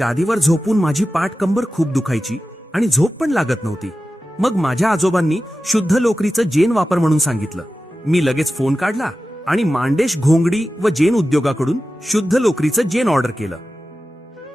गादीवर झोपून माझी पाठ कंबर खूप दुखायची आणि झोप पण लागत नव्हती. मग माझ्या आजोबांनी शुद्ध लोकरीचं जेन वापर म्हणून सांगितलं. मी लगेच फोन काढला आणि मांडेश घोंगडी व जेन उद्योगाकडून शुद्ध लोकरीचं जेन ऑर्डर केलं.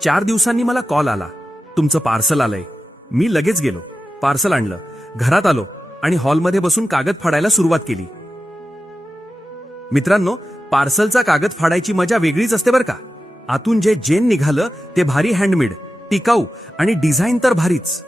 चार दिवसांनी मला कॉल आला. तुमचं पार्सल आलंय. मी लगेच गेलो. पार्सल आणलं. घरात आलो आणि हॉलमध्ये बसून कागद फाडायला सुरुवात केली. मित्रांनो पार्सलचा कागद फाडायची मजा वेगळीच असते बरं का? आतून जे जेन निघालं ते भारी हँडमेड टिकाऊ आणि डिझाईन तर भारीच.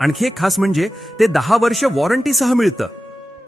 आणखी एक खास म्हणजे ते दहा वर्ष वॉरंटीसह मिळतं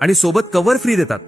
आणि सोबत कव्हर फ्री देतात.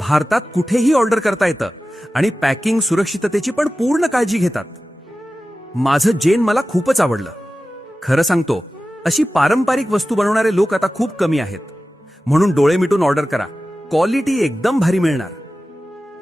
भारतात कुठेही ऑर्डर करता येतं आणि पॅकिंग सुरक्षिततेची पण पूर्ण काळजी घेतात. माझं जेन मला खूपच आवडलं. खरं सांगतो अशी पारंपरिक वस्तू बनवणारे लोक आता खूप कमी आहेत. म्हणून डोळे मिटून ऑर्डर करा. क्वालिटी एकदम भारी मिळणार.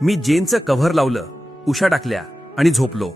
मी जेनचं कव्हर लावलं उशा टाकल्या. आणि झोपलो.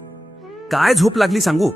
काय झोप लागली सांगू?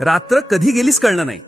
रात्र कधी गेलीच कळलं नाही.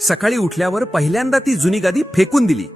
सकाळी उठल्यावर पहिल्यांदा ती जुनी गादी फेकून दिली.